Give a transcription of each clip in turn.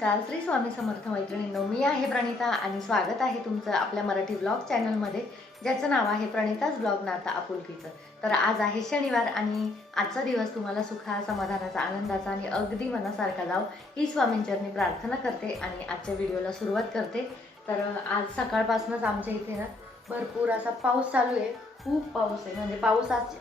नमस्कार. श्री स्वामी समर्थ मैत्रिणींनो मी आहे प्रणिता आणि स्वागत आहे तुमचं आपल्या मराठी ब्लॉग चॅनलमध्ये ज्याचं नाव आहे प्रणिताच ब्लॉग नाता आपुलकीचं. तर आज आहे शनिवार आणि आजचा दिवस तुम्हाला सुखा समाधानाचा आनंदाचा आणि अगदी मनासारखा जाव ही स्वामींचरणी प्रार्थना करते आणि आजच्या व्हिडिओला सुरुवात करते. तर आज सकाळपासूनच आमच्या इथे ना भरपूर असा पाऊस चालू आहे. खूप पाऊस आहे. म्हणजे पाऊस आज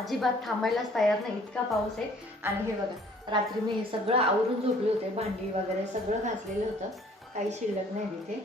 अजिबात थांबायलाच तयार नाही इतका पाऊस आहे. आणि हे बघा रात्री मी हे सगळं आवरून झोपले होते. भांडी वगैरे सगळं घासलेलं होतं. काही शिल्लक नाही तिथे.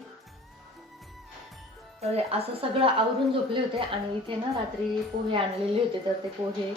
तर असं सगळं आवरून झोपले होते आणि इथे ना रात्री पोहे आणलेले होते. तर ते पोहे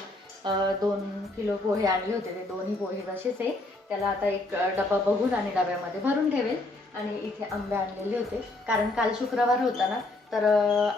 दोन किलो पोहे आणले होते. ते दोन्ही पोहे तसेच आहे. त्याला आता एक डबा बघून आणि डब्यामध्ये भरून ठेवेल. आणि इथे आंबे आणलेले होते. कारण काल शुक्रवार होता ना. तर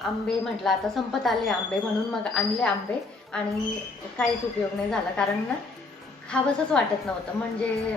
आंबे म्हटलं आता संपत आले. आंबे म्हणून मग आणले आंबे. आणि काहीच उपयोग नाही झाला. कारण ना खावंसंच वाटत नव्हतं. म्हणजे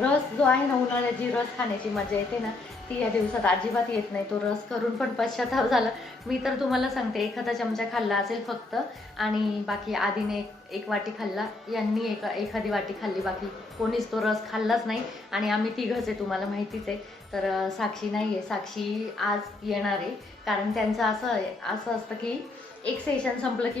रस जो आहे ना उन्हाळ्यात जी रस खाण्याची मजा येते ना ती या दिवसात अजिबात येत नाही. तो रस करून पण पश्चाताप झाला. मी तर तुम्हाला सांगते एखादा चमचा खाल्ला असेल फक्त आणि बाकी आधीने एक एक वाटी खाल्ला यांनी एक एखादी वाटी खाल्ली बाकी कोणीच तो रस खाल्लाच नाही आणि आम्ही तिघंच आहे तुम्हाला माहितीच आहे. तर साक्षी नाही आहे साक्षी आज येणार आहे. कारण त्यांचं असं आहे असं असतं की एक सेशन संपलं की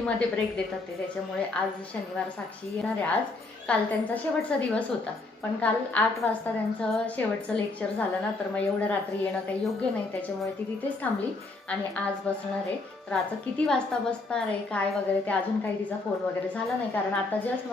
मध्ये ब्रेक देतात ते. त्याच्यामुळे आज शनिवार साक्षी येणार आहे आज. काल त्यांचा शेवटचा दिवस होता. पण काल आठ वाजता त्यांचं शेवटचं लेक्चर झालं ना तर मग एवढ्या रात्री येणं काही योग्य नाही. त्याच्यामुळे ती तिथेच थांबली आणि आज बसणार आहे. तर आता किती वाजता बसणार आहे काय वगैरे ते अजून काही तिचा फोन वगैरे झाला नाही. कारण आता जस्ट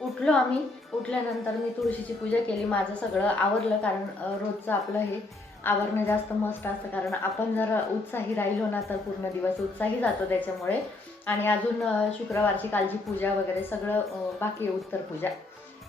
उठलो आम्ही. उठल्यानंतर मी तुळशीची पूजा केली. माझं सगळं आवरलं कारण रोजचं आपलं हे आवरणं जास्त मस्त असतं. कारण आपण जर उत्साही राहिलो ना तर पूर्ण दिवस उत्साही जातो त्याच्यामुळे. आणि अजून शुक्रवारची कालची पूजा वगैरे सगळं बाकी आहे उत्तर पूजा.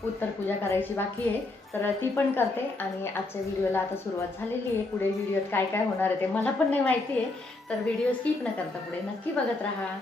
उत्तर पूजा करायची बाकी आहे. तर ती पण करते. आणि आजच्या व्हिडिओला आता सुरुवात झालेली आहे. पुढे व्हिडिओत काय काय होणार आहे ते मला पण नाही माहिती आहे. तर व्हिडिओ स्किप न करता पुढे नक्की बघत राहा.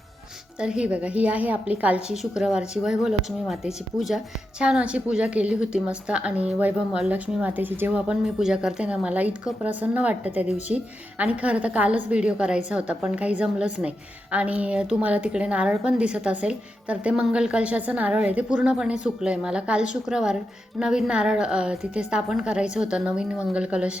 तर ही बघा ही आहे आपली कालची शुक्रवारची वैभव लक्ष्मी मातेची पूजा. छान अशी पूजा केली होती मस्त. आणि वैभव लक्ष्मी मातेची जेव्हा पण मी पूजा करते ना मला इतकं प्रसन्न वाटतं त्या दिवशी. आणि खरं तर कालच व्हिडिओ करायचा होता पण काही जमलंच नाही. आणि तुम्हाला तिकडे नारळ पण दिसत असेल तर ते मंगल कलशाचं नारळ आहे ते पूर्णपणे सुकलं आहे मला काल शुक्रवार नवीन नारळ तिथे स्थापन करायचं होतं नवीन मंगल कलश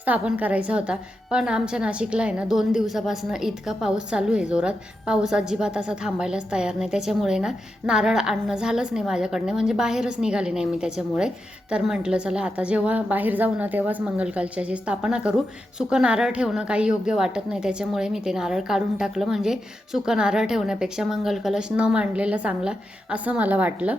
स्थापन करायचा होता. पण आमच्या नाशिकला आहे ना दोन दिवसापासून इतका पाऊस चालू आहे जोरात. पाऊस अजिबात असा थांबायलाच तयार नाही. त्याच्यामुळे ना नारळ आणणं झालंच नाही माझ्याकडनं. म्हणजे बाहेरच निघाले नाही मी त्याच्यामुळे. तर म्हटलं चला आता जेव्हा बाहेर जाऊ ना तेव्हाच मंगलकालच्याची स्थापना करू. सुकं नारळ ठेवणं काही योग्य वाटत नाही. त्याच्यामुळे मी ते नारळ काढून टाकलं. म्हणजे सुकं नारळ ठेवण्यापेक्षा मंगलकलश न मांडलेला चांगला असं मला वाटलं.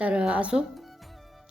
तर असो.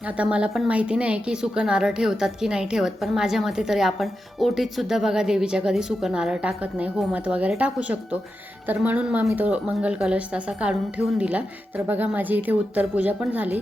आता मला पण माहिती नाही की सुकं नारळ ठेवतात की नाही ठेवत. पण माझ्या मते तरी आपण ओटीत सुद्धा बघा देवीच्या कधी सुकं नारळ टाकत नाही. होमात वगैरे टाकू शकतो. तर म्हणून मग मी तो मंगल कलश तसा काढून ठेवून दिला. तर बघा माझी इथे उत्तर पूजा पण झाली.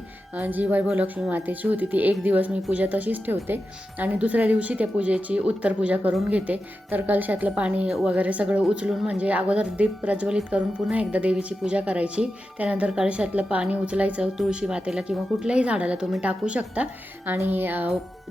जी वैभवलक्ष्मी मातेची होती ती एक दिवस मी पूजा तशीच ठेवते. आणि दुसऱ्या दिवशी त्या पूजेची उत्तर पूजा करून घेते. तर कलशातलं पाणी वगैरे सगळं उचलून म्हणजे अगोदर दीप प्रज्वलित करून पुन्हा एकदा देवीची पूजा करायची. त्यानंतर कलशातलं पाणी उचलायचं तुळशी मातेला किंवा कुठल्याही झाडाला तुम्ही टाकू शकता. आणि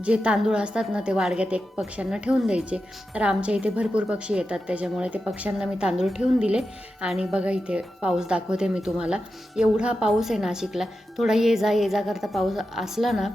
जे तांदूळ असतात ना ते वाडग्यात एक पक्ष्यांना ठेवून द्यायचे. तर आमच्या इथे भरपूर पक्षी येतात त्याच्यामुळे ते पक्ष्यांना मी तांदूळ ठेवून दिले. आणि बघा इथे पाऊस दाखवते मी तुम्हाला. एवढा पाऊस आहे नाशिकला. थोडा ये जा ये जा करता पाऊस असला ना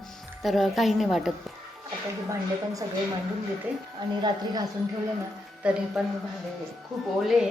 तर काही नाही वाटत. आता हे भांडे पण सगळे मांडून देते आणि रात्री घासून ठेवले ना तरी पण भांडे खूप ओले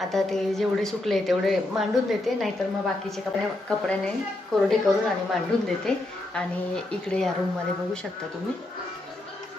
आता ते जेवढे सुकले तेवढे मांडून देते. नाहीतर मग बाकीचे कपड्या कपड्याने कोरडे करून आणि मांडून देते. आणि इकडे या रूममध्ये बघू शकता तुम्ही.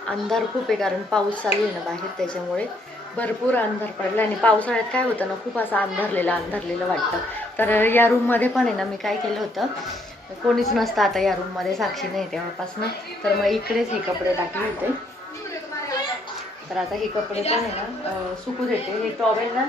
अंधार खूप आहे कारण पाऊस चालू आहे ना बाहेर त्याच्यामुळे भरपूर अंधार पडला आणि पावसाळ्यात काय होतं ना खूप असं अंधारलेलं अंधारलेलं वाटतं. तर या रूममध्ये पण आहे ना मी काय केलं होतं कोणीच नसतं आता या रूममध्ये साक्षी नाही तेव्हापासनं. तर मग इकडेच हे कपडे टाकले होते. तर आता हे कपडे पण आहे ना सुकू देते. हे टॉवेल ना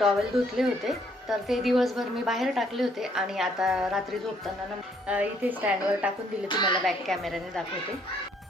टॉवेल धुतले होते. तर ते दिवसभर मी बाहेर टाकले होते आणि आता रात्री झोपताना ना इथे स्टँडवर टाकून दिले तुम्हाला बॅक कॅमेऱ्याने दाखवते.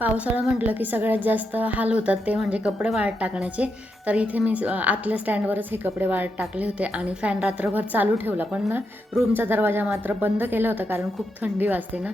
पावसाळा म्हटलं की सगळ्यात जास्त हाल होतात ते म्हणजे कपडे वाळत टाकण्याचे. तर इथे मी आतल्या स्टँडवरच हे कपडे वाळत टाकले होते आणि फॅन रात्रभर चालू ठेवला. पण ना रूमचा दरवाजा मात्र बंद केला होता कारण खूप थंडी वाजते ना.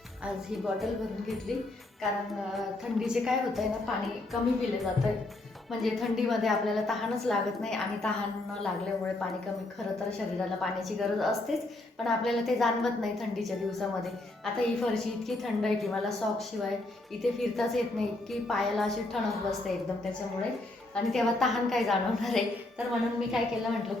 आज ही बॉटल भरून घेतली. कारण थंडीचे काय होत आहे ना पाणी कमी पिलं जातं आहे म्हणजे थंडीमध्ये आपल्याला तहानच लागत नाही आणि तहान न लागल्यामुळे पाणी कमी खरं तर शरीराला पाण्याची गरज असतेच पण आपल्याला ते जाणवत नाही थंडीच्या दिवसामध्ये. आता ही फरशी इतकी थंड आहे की मला सॉक्स शिवाय इथे फिरताच येत नाही इतकी पायाला अशी ठणक बसते एकदम त्याच्यामुळे. आणि तेव्हा तहान काय जाणवणार आहे. तर म्हणून मी काय केलं म्हटलं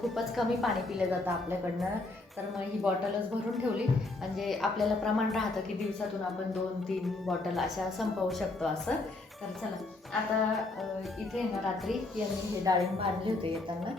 खूपच कमी पाणी पिलं जातं आपल्याकडनं. तर मग ही बॉटलच भरून ठेवली. म्हणजे आपल्याला प्रमाण राहतं की दिवसातून आपण दोन तीन बॉटल अशा संपवू शकतो असं. तर चला आता इथे ना रात्री यांनी हे डाळिंब आणले होते येताना.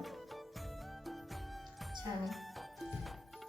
छान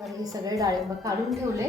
तर हे सगळे डाळिंब काढून ठेवले.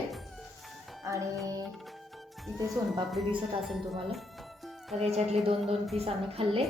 आणि इथे सोनपापडी दिसत असेल तुम्हाला तर याच्यातले दोन दोन पीस आम्ही खाल्ले.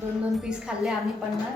दोन दोन पीस खाल्ले आम्ही पण ना.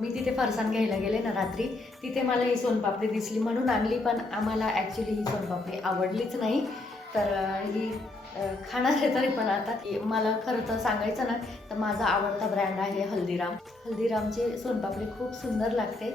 मी तिथे फरसाण घ्यायला गेले ना रात्री तिथे मला ही सोनपापडी दिसली म्हणून आणली पण आम्हाला ॲक्च्युली ही सोनपापडी आवडलीच नाही. तर ही अं, खाणार आहे तरी पण आता. मला खरं तर सांगायचं ना तर माझा आवडता ब्रँड आहे हल्दीराम. हल्दीरामची सोनपापडी खूप सुंदर लागते.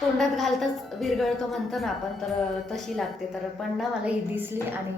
तोंडात घालताच विरगळतो म्हणतो ना आपण तर तशी लागते. तर पण ना मला ही दिसली आणि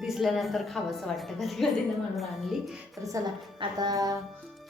दिसल्यानंतर खावंसं वाटतं. कधी कधी ना म्हणून आणली. तर चला आता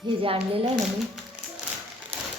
हे जे आणलेलं आहे ना मी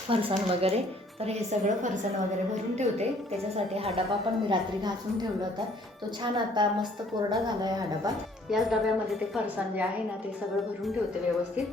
फरसाण वगैरे तर हे सगळं फरसाण वगैरे भरून ठेवते. त्याच्यासाठी हा डबा पण मी रात्री घासून ठेवला होता. तो छान आता मस्त कोरडा झाला आहे हा डबा. याच डब्यामध्ये ते फरसाण जे आहे ना ते सगळं भरून ठेवते व्यवस्थित.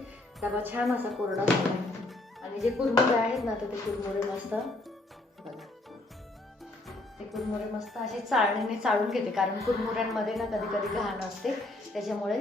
डबा छान असा कोरडा झाला आहे. आणि जे कुरमुरे आहेत ना तर ते कुरमुरे मस्त कुरमुरे मस्त असे चाळणीने चाळून घेते कारण कुरमुऱ्यांमध्ये ना कधी कधी घाण असते. त्याच्यामुळे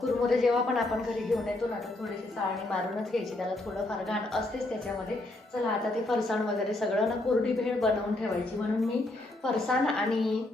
कुरमुरे जेव्हा पण आपण घरी घेऊन येतो ना तर थोडीशी चाळणी मारूनच घ्यायची. त्याला थोडंफार घाण असतेच त्याच्यामध्ये. चला आता ते फरसाण वगैरे सगळं ना कोरडी भेळ बनवून ठेवायची. म्हणून मी फरसाण आणि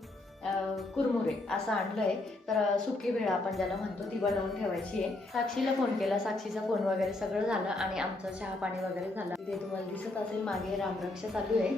कुरमुरे असं आणलं आहे तर सुकी भेळ आपण ज्याला म्हणतो ती बनवून ठेवायची आहे. साक्षीला फोन केला. साक्षीचा फोन वगैरे सगळं झालं आणि आमचं चहा पाणी वगैरे झालं. तिथे तुम्हाला दिसत असेल मागे रामरक्षा चालू आहे.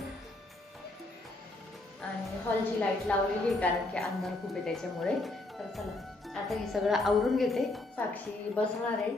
आणि हॉलची लाइट लावलेली आहे कारण की अंधार खूप आहे त्याच्यामुळे. तर चला आता हे सगळं आवरून घेते. साक्षी बसणार आहे.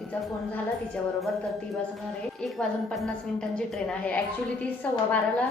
तिचा फोन झाला तिच्याबरोबर तर ती बसणार आहे. एक वाजून पन्नास मिनिटांची ट्रेन आहे. ॲक्च्युली ती सव्वा बाराला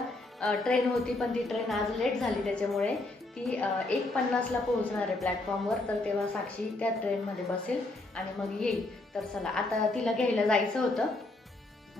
ट्रेन होती पण ती ट्रेन आज लेट झाली त्याच्यामुळे. ती एक पन्नासला पोहोचणार आहे प्लॅटफॉर्मवर तर तेव्हा साक्षी त्या ट्रेनमध्ये बसेल आणि मग येईल. तर चला आता तिला घ्यायला जायचं होतं.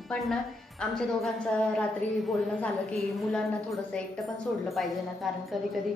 पण ना आमच्या दोघांचं रात्री बोलणं झालं की मुलांना थोडंसं एकटं पण सोडलं पाहिजे ना कारण कधी कधी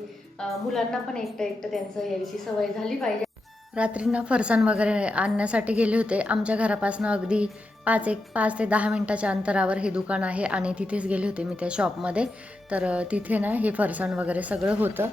मुलांना पण एकटं एकटं त्यांचं यायची सवय झाली पाहिजे. रात्रींना फरसाण वगैरे आणण्यासाठी गेले होते. आमच्या घरापासून अगदी पाच एक पाच ते दहा मिनटाच्या अंतरावर हे दुकान आहे आणि तिथेच गेले होते मी त्या शॉपमध्ये. तर तिथे ना हे फरसाण वगैरे सगळं होतं.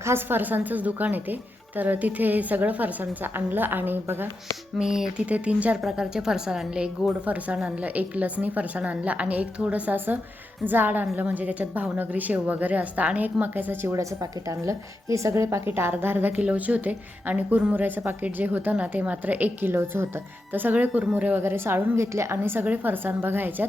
खास फरसाणचंच दुकान आहे ते. तर तिथे सगळं फरसाणचं आणलं आणि बघा मी तिथे तीन चार प्रकारचे फरसाण आणले. एक गोड फरसाण आणलं एक लसणी फरसाण आणलं आणि एक थोडंसं असं जाड आणलं म्हणजे त्याच्यात भावनगरी शेव वगैरे असतं आणि एक मक्याचं चिवड्याचं पाकिट आणलं. हे सगळे पाकिट अर्धा अर्धा किलोचे होते आणि कुरमुऱ्याचं पाकिट जे होतं ना ते मात्र एक किलोचं होतं. तर सगळे कुरमुरे वगैरे साळून घेतले आणि सगळे फरसाण बघा ह्याच्यात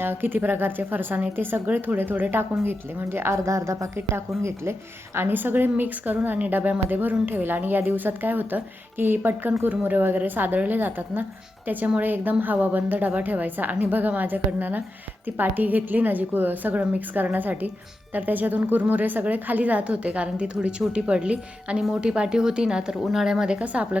किती प्रकारचे फरसाने ते सगळे थोडे थोडे टाकून घेतले. म्हणजे अर्धा अर्धा पाकिट टाकून घेतले. आणि सगळे मिक्स करून आणि डब्यामध्ये भरून ठेवले. आणि या दिवसात काय होतं की पटकन कुरमुरे वगैरे सादळले जातात ना त्याच्यामुळे एकदम हवाबंद डबा ठेवायचा. आणि बघा माझ्याकडनं ना ती पाटी घेतली ना जी कु सगळं मिक्स करण्यासाठी तर त्याच्यातून कुरमुरे सगळे खाली जात होते कारण ती थोडी छोटी पडली. आणि मोठी पाटी होती ना तर उन्हाळ्यामध्ये कसं आपलं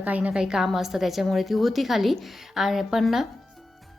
काही ना काही काम असतं त्याच्यामुळे ती होती खाली. आणि पण ना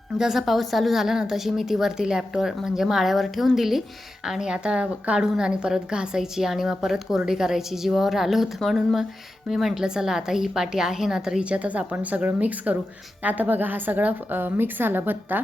जसा पाऊस चालू झाला ना तशी मी ती वरती लॅपटॉप म्हणजे माळ्यावर ठेवून दिली. आणि आता काढून आणि परत घासायची आणि मग परत कोरडी करायची जीवावर आलं होतं म्हणून मग मी म्हटलं चला आता ही पाटी आहे ना तर हिच्यातच आपण सगळं मिक्स करू. आता बघा हा सगळा मिक्स झाला भत्ता.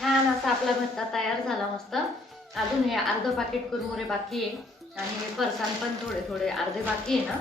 छान असा आपला भत्ता तयार झाला मस्त. अजून हे अर्धं पाकिट कुरमुरे बाकी आहे. आणि हे फरसाण पण थोडे थोडे अर्धे बाकी आहे ना.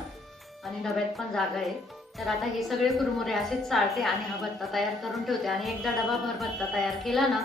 आणि डब्यात पण जागा आहे. तर आता हे सगळे कुरमुरे असेच चाळते आणि हा भत्ता तयार करून ठेवते. आणि एकदा डबा भर भत्ता तयार केला ना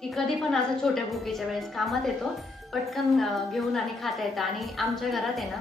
की कधी पण असं छोट्या भुकेच्या वेळेस कामात येतो पटकन घेऊन आणि खाता येतं. आणि आमच्या घरात आहे ना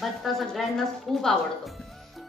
भत्ता सगळ्यांनाच खूप आवडतो.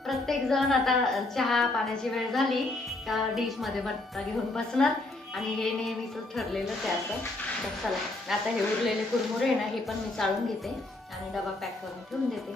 प्रत्येक जण आता चहा पाण्याची वेळ झाली का डिशमध्ये भत्ता घेऊन बसणार? आणि हे नेहमीच ठरलेलं त्याचं असं. तर चला आता हे उरलेले कुरमुरे आहे ना हे पण मी चाळून घेते आणि डबा पॅक करून ठेवून देते.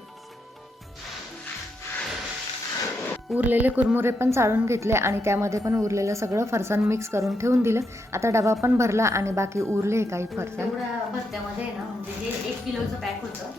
उरलेले कुरमुरे पण चाळून घेतले आणि त्यामध्ये पण उरलेलं सगळं फरसाण मिक्स करून ठेवून दिलं. आता डबा पण भरला आणि बाकी उरले काही फरसाण. एवढ्या भत्त्यामध्ये आहे ना म्हणजे जे एक किलोचं पॅक होतं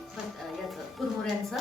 याचं कुरमुऱ्यांचं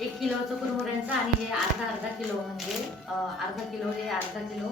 एक किलोचं कुरमुऱ्यांचं आणि हे अर्धा अर्धा किलो म्हणजे अर्धा किलो हे अर्धा किलो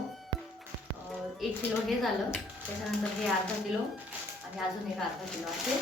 एक किलो हे झालं. त्याच्यानंतर हे अर्धा किलो आणि अजून एक अर्धा किलो असे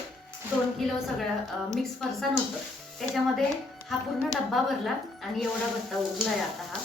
दोन किलो सगळं मिक्स फरसाण होतं. त्याच्यामध्ये हा पूर्ण डब्बा भरला आणि एवढा भत्ता उरलाय आता हा.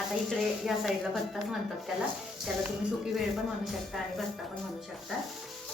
आता इकडे या साईडला भत्ताच म्हणतात त्याला. त्याला तुम्ही सुकी वेळ पण म्हणू शकता आणि भत्ता पण म्हणू शकता.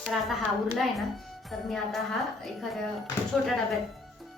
तर आता हा उरला आहे ना तर मी आता हा एखाद्या छोट्या डब्यात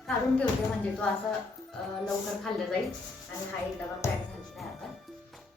काढून ठेवते म्हणजे तो असा लवकर खाल्ला जाईल. आणि हा एक डबा पॅक झालेला आहे आता.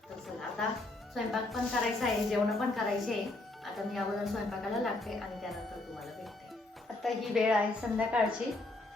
तर चला आता स्वयंपाक पण करायचा आहे जेवण पण करायचे आहे. आता मी अगोदर स्वयंपाकाला लागते आणि त्यानंतर तुम्हाला भेटते. आता ही वेळ आहे संध्याकाळची.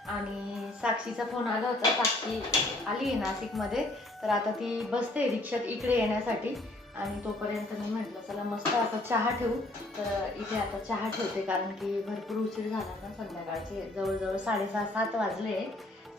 आणि साक्षीचा फोन आला होता. साक्षी आली आहे नाशिकमध्ये. तर आता ती बसते रिक्षात इकडे येण्यासाठी. आणि तोपर्यंत मी म्हटलं चला मस्त आता चहा ठेवू. तर इथे आता चहा ठेवते कारण की भरपूर उशीर झाला ना संध्याकाळचे. जवळजवळ साडेसहा सात वाजले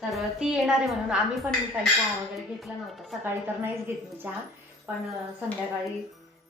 तर ती येणार आहे म्हणून आम्ही पण काही चहा वगैरे घेतला नव्हता. सकाळी तर नाहीच घेत मी चहा पण संध्याकाळी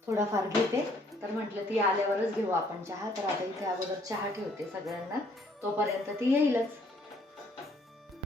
थोडाफार घेते. तर म्हटलं ती आल्यावरच घेऊ आपण चहा. तर आता इथे अगोदर चहा ठेवते सगळ्यांना. तोपर्यंत ती येईलच.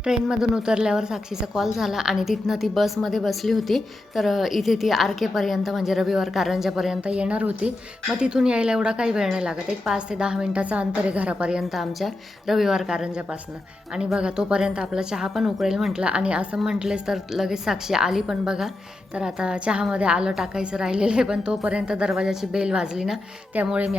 ट्रेनमधून उतरल्यावर साक्षीचा कॉल झाला आणि तिथनं ती बसमध्ये बसली होती. तर इथे ती आर केपर्यंत म्हणजे रविवार कारंजापर्यंत येणार होती. मग तिथून यायला एवढा काही वेळ नाही लागत. एक पाच ते दहा मिनटाचा अंतर आहे घरापर्यंत आमच्या रविवार कारंजापासनं. आणि बघा तोपर्यंत आपला चहा पण उकळेल म्हटलं आणि असं म्हटलेच तर लगेच साक्षी आली पण बघा. तर आता चहामध्ये आलं टाकायचं राहिलेलं आहे पण तोपर्यंत दरवाजाची बेल वाजली ना त्यामुळे मी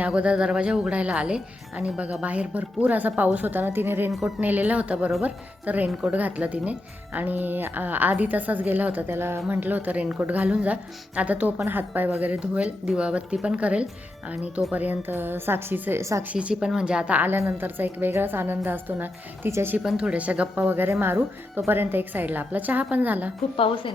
अगोदर दरवाजा उघडायला आले. आणि बघा बाहेर भरपूर असा पाऊस होता ना तिने रेनकोट नेलेला होता बरोबर. तर रेनकोट घातला तिने. आणि आधी तसाच गेला होता. त्याला म्हटलं होतं रेनकोट घालून जा. आता तो पण हातपाय वगैरे धुवेल दिवाबत्ती पण करेल. आणि तोपर्यंत साक्षीचे साक्षीची पण म्हणजे आता आल्यानंतरचा एक वेगळाच आनंद असतो ना तिच्याशी पण थोड्याशा गप्पा वगैरे मारू. तोपर्यंत एक साईडला आपला चहा पण झाला. खूप पाऊस आहे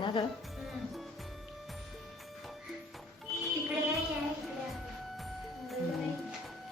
ना गं.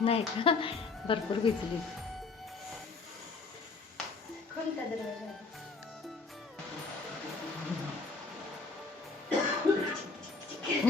नाही का? भरपूर भिजली.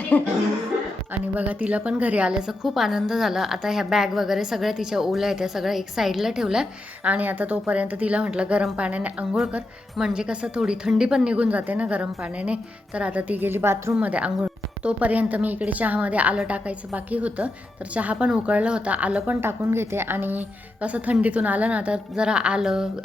आणि बघा तिला पण घरी आल्याचा खूप आनंद झाला. आता ह्या बॅग वगैरे सगळ्या तिच्या ओल्या आहेत त्या सगळ्या एक साईडला ठेवल्या. आणि आता तोपर्यंत तिला म्हटलं गरम पाण्याने आंघोळ कर. म्हणजे कसं थोडी थंडी पण निघून जाते ना गरम पाण्याने. तर आता ती गेली बाथरूममध्ये आंघोळ तोपर्यंत मी इकडे चहामध्ये आलं टाकायचं बाकी होतं. तर चहा पण उकळला होता. आलं पण टाकून घेते. आणि कसं थंडीतून आलं ना तर जरा आलं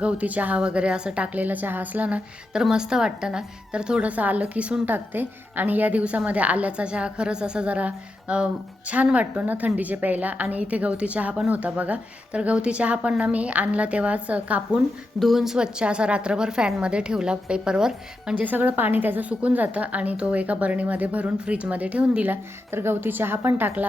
गवती चहा वगैरे असं टाकलेला चहा असला ना तर मस्त वाटतं ना. तर थोडंसं आलं किसून टाकते. आणि या दिवसामध्ये आल्याचा चहा खरंच असं जरा छान वाटतो ना थंडीचे प्यायला. आणि इथे गवती चहा पण होता बघा. तर गवती चहा पण ना मी आणला तेव्हाच कापून धुवून स्वच्छ असा रात्रभर फॅनमध्ये ठेवला पेपरवर. म्हणजे सगळं पाणी त्याचं सुकून जातं आणि तो एका बरणीमध्ये भरून फ्रीजमध्ये ठेवून दिला. तर गवती चहा पण टाकला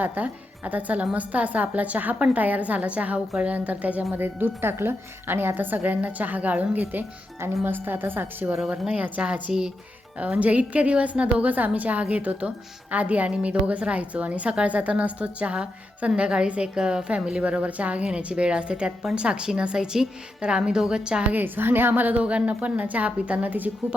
आता. आता चला मस्त असा आपला चहा पण तयार झाला. चहा उकळल्यानंतर त्याच्यामध्ये दूध टाकलं आणि आता सगळ्यांना चहा गाळून घेते. आणि मस्त आता साक्षीबरोबर ना या चहाची म्हणजे इतके दिवस ना दोघंच आम्ही चहा घेत होतो. आधी आणि मी दोघंच राहायचो आणि सकाळचा तर नसतोच चहा. संध्याकाळीच एक फॅमिलीबरोबर चहा घेण्याची वेळ असते. त्यात पण साक्षी नसायची. तर आम्ही दोघंच चहा घ्यायचो. आणि आम्हाला दोघांना पण ना चहा पिताना तिची खूप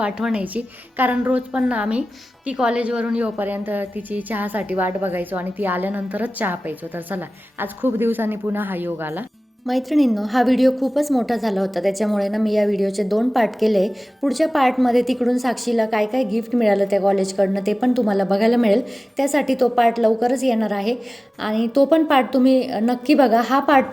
आठवण यायची. कारण रोज पण ना आम्ही ती कॉलेजवरून येऊपर्यंत तिची चहासाठी वाट बघायचो आणि ती आल्यानंतरच चहा प्यायचो. तर चला आज खूप दिवसांनी पुन्हा हा योग आला. मैत्रिणींनो हा व्हिडिओ खूपच मोठा झाला होता. त्याच्यामुळे ना मी या व्हिडिओचे दोन पार्ट केले. पुढच्या पार्टमध्ये तिकडून साक्षीला काय काय गिफ्ट मिळालं त्या कॉलेजकडनं ते पण तुम्हाला बघायला मिळेल. त्यासाठी तो पार्ट लवकरच येणार आहे. आणि तो पण पार्ट तुम्ही नक्की बघा. हा पार्ट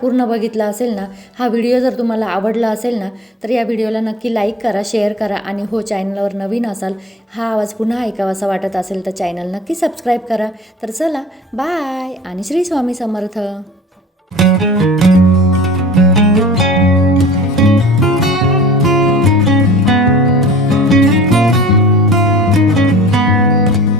पूर्ण बघितला असेल ना हा व्हिडिओ जर तुम्हाला आवडला असेल ना तर या व्हिडिओला नक्की लाईक करा शेअर करा आणि हो चॅनलवर नवीन असाल हा आवाज पुन्हा ऐकावासा वाटत असेल तर चॅनल नक्की सबस्क्राईब करा. तर चला बाय आणि श्री स्वामी समर्थ.